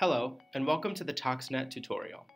Hello, and welcome to the ToxNet tutorial.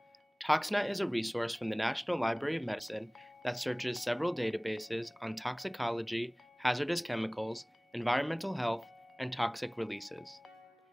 ToxNet is a resource from the National Library of Medicine that searches several databases on toxicology, hazardous chemicals, environmental health, and toxic releases.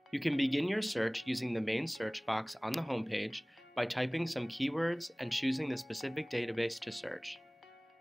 You can begin your search using the main search box on the homepage by typing some keywords and choosing the specific database to search.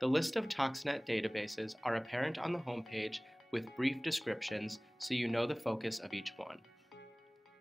The list of ToxNet databases are apparent on the homepage with brief descriptions so you know the focus of each one.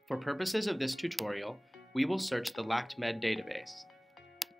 For purposes of this tutorial, we will search the LactMed database.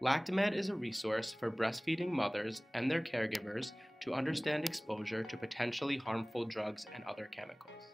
LactMed is a resource for breastfeeding mothers and their caregivers to understand exposure to potentially harmful drugs and other chemicals.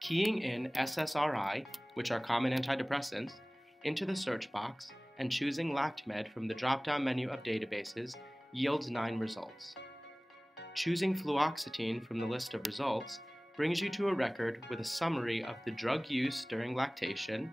Keying in SSRI, which are common antidepressants, into the search box and choosing LactMed from the drop-down menu of databases yields nine results. Choosing fluoxetine from the list of results brings you to a record with a summary of the drug use during lactation,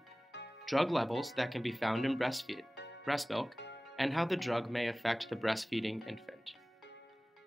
drug levels that can be found in breastfeed, breast milk, and how the drug may affect the breastfeeding infant.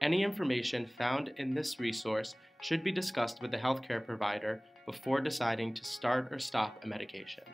Any information found in this resource should be discussed with the healthcare provider before deciding to start or stop a medication.